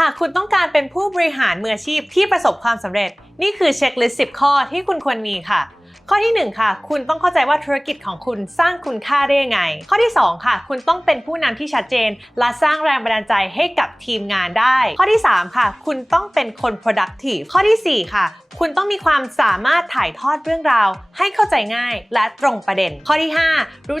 หากคุณต้องการเป็นผู้บริหารมืออาชีพที่ประสบความสำเร็จ นี่คือเช็คลิสต์ 10 ข้อที่คุณควรมีค่ะ ข้อที่ 1 ค่ะ คุณต้องเข้าใจว่าธุรกิจของคุณสร้างคุณค่าได้ยังไง ข้อที่ 2 ค่ะ คุณต้องเป็นผู้นำที่ชัดเจน และสร้างแรงบันดาลใจให้กับทีมงานได้ ข้อที่ 3 ค่ะ คุณต้องเป็นคน productive ข้อทีสี่ 4 ค่ะ คุณต้องมีความสามารถถ่ายทอดเรื่องราว ให้เข้าใจง่ายและตรงประเด็น ข้อที่ 5 รู้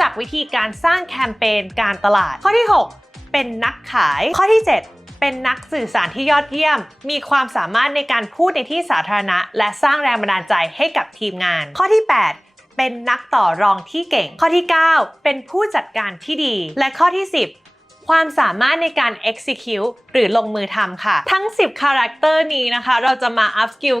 จักวิธีการสร้างแคมเปญการตลาด ข้อที่ 6 เป็นนักขาย ข้อที่ 7 เป็นนักสื่อสารที่ยอดเยี่ยม มีความสามารถในการพูดในที่สาธารณะ และสร้างแรงบันดาลใจให้กับทีมงาน ข้อที่ 8เป็นนักต่อรองที่เก่ง ข้อที่ 9 เป็นผู้จัดการที่ดี และข้อที่ 10 ความสามารถในการ execute หรือลงมือทำค่ะ ทั้ง 10 คาแรคเตอร์นี้นะคะ เราจะมา up skill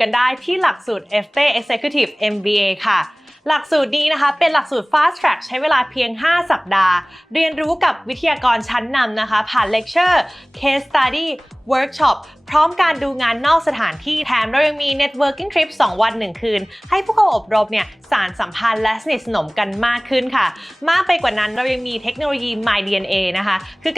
กันได้ที่หลักสูตร FT Executive MBA ค่ะ หลักสูตรนี้นะคะ เป็นหลักสูตร Fast Track ใช้เวลาเพียง 5 สัปดาห์ เรียนรู้กับวิทยากรชั้นนำนะคะ ผ่านเลคเชอร์ Case Study Workshop พร้อมการดูงานนอกสถานที่แถมเรายังมี Networking Trip 2 วัน 1 คืน ให้ผู้เข้าอบรมเนี่ยสารสัมพันธ์และสนิทสนมกันมากขึ้นค่ะ มากไปกว่านั้นเรายังมีเทคโนโลยี MyDNA นะคะ คือ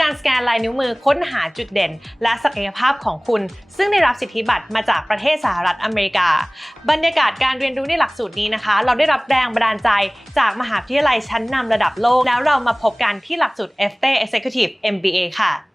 การสแกนลายนิ้วมือค้นหาจุดเด่น และศักยภาพของคุณ ซึ่งได้รับสิทธิบัตรมาจากประเทศสหรัฐอเมริกา บรรยากาศการเรียนรู้ในหลักสูตรนี้นะคะ เราได้รับแรงบันดาลใจจากมหาวิทยาลัยชั้นนำระดับโลก แล้วเรามาพบกันที่หลักสูตร FT Executive MBA ค่ะ